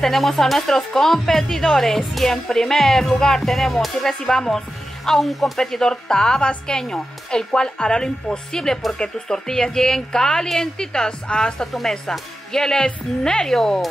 tenemos a nuestros competidores y en primer lugar tenemos y recibamos a un competidor tabasqueño, el cual hará lo imposible porque tus tortillas lleguen calientitas hasta tu mesa. Y él es Nerio.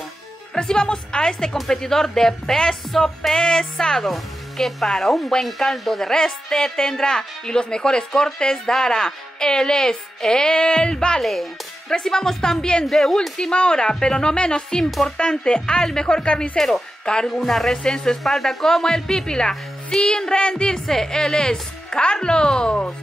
Recibamos a este competidor de peso pesado, que para un buen caldo de res te tendrá y los mejores cortes dará. Él es el Vale. Recibamos también de última hora, pero no menos importante, al mejor carnicero. Carga una res en su espalda como el Pípila, sin rendirse. Él es Carlos.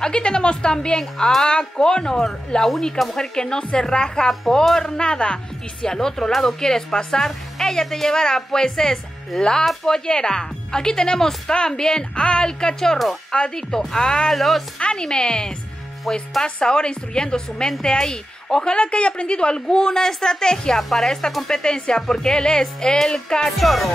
Aquí tenemos también a Connor, la única mujer que no se raja por nada. Y si al otro lado quieres pasar, ella te llevará, pues es la pollera. Aquí tenemos también al cachorro, adicto a los animes pues pasa ahora instruyendo su mente ahí. Ojalá que haya aprendido alguna estrategia para esta competencia porque él es el cachorro.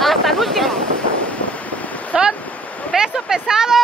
Hasta el último. Son peso pesado,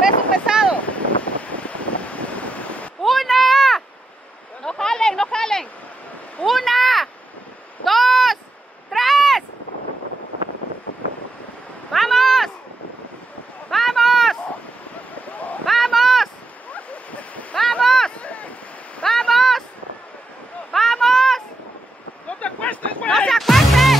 peso pesado.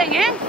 No se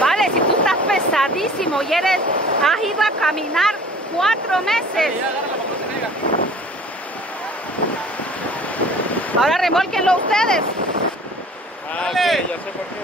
Vale, si tú estás pesadísimo y eres, has ido a caminar cuatro meses. Ahora remólquenlo ustedes. Ah, Dale. sí, ya sé por qué.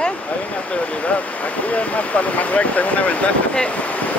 ¿eh? Hay una prioridad. Aquí es más más rectos, es una ventaja. Eh,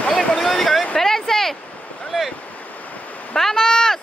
¡Dale, yo diga, ven! espérense, ¡Dale! vamos.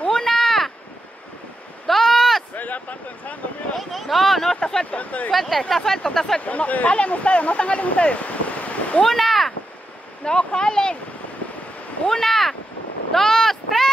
Una, dos. Ve, ya están pensando, mira. No, no, está suelto. Suelte, está suelto, está suelto. No, jalen ustedes, no están jalen ustedes. Una, no jalen. Una, dos, tres.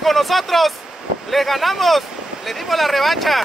Con nosotros. Le ganamos, le dimos la revancha.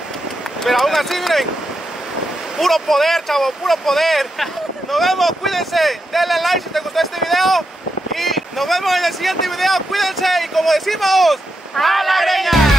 Pero aún así, miren, puro poder, chavo, puro poder. Nos vemos, cuídense. Denle like si te gustó este video. Y nos vemos en el siguiente video. Cuídense y como decimos, ¡a la greña!